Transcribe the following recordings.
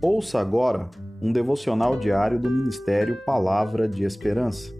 Ouça agora um devocional diário do Ministério Palavra de Esperança.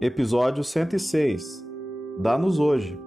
Episódio 106 Dá-nos hoje.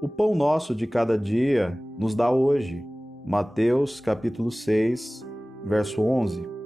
O pão nosso de cada dia nos dá hoje. Mateus capítulo 6, verso 11.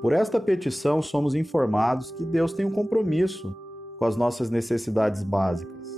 Por esta petição, somos informados que Deus tem um compromisso com as nossas necessidades básicas.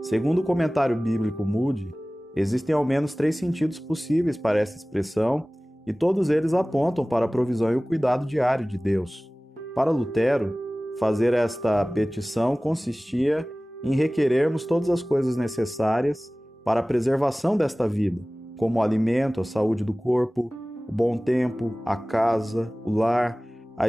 Segundo o comentário bíblico Moody, existem ao menos três sentidos possíveis para essa expressão e todos eles apontam para a provisão e o cuidado diário de Deus. Para Lutero, fazer esta petição consistia em requerermos todas as coisas necessárias para a preservação desta vida, como o alimento, a saúde do corpo, o bom tempo, a casa, o lar, a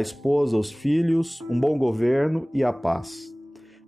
esposa, os filhos, um bom governo e a paz.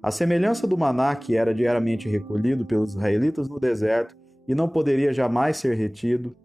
A semelhança do maná que era diariamente recolhido pelos israelitas no deserto e não poderia jamais ser retido,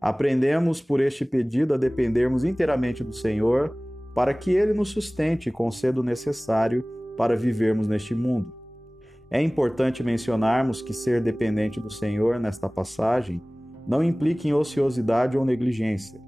aprendemos por este pedido a dependermos inteiramente do Senhor para que Ele nos sustente e conceda o necessário para vivermos neste mundo. É importante mencionarmos que ser dependente do Senhor nesta passagem não implica em ociosidade ou negligência.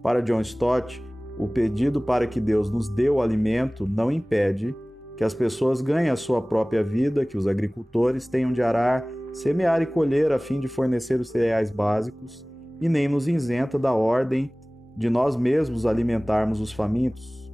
Para John Stott, o pedido para que Deus nos dê o alimento não impede que as pessoas ganhem a sua própria vida, que os agricultores tenham de arar, semear e colher a fim de fornecer os cereais básicos, e nem nos isenta da ordem de nós mesmos alimentarmos os famintos.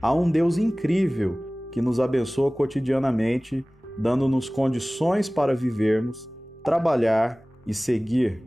Há um Deus incrível que nos abençoa cotidianamente, dando-nos condições para vivermos, trabalhar e seguir.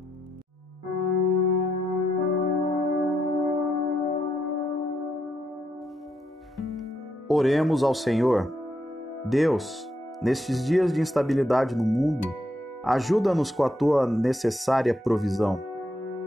Oremos ao Senhor. Deus, nestes dias de instabilidade no mundo, ajuda-nos com a tua necessária provisão.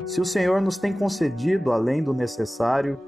Se o Senhor nos tem concedido além do necessário,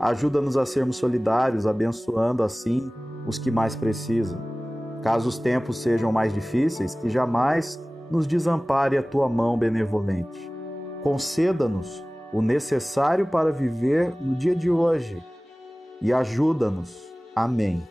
ajuda-nos a sermos solidários, abençoando assim os que mais precisam. Caso os tempos sejam mais difíceis, que jamais nos desampare a tua mão benevolente. Conceda-nos o necessário para viver no dia de hoje e ajuda-nos Amém.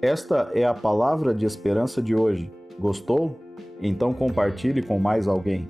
Esta é a palavra de esperança de hoje. Gostou? Então compartilhe com mais alguém.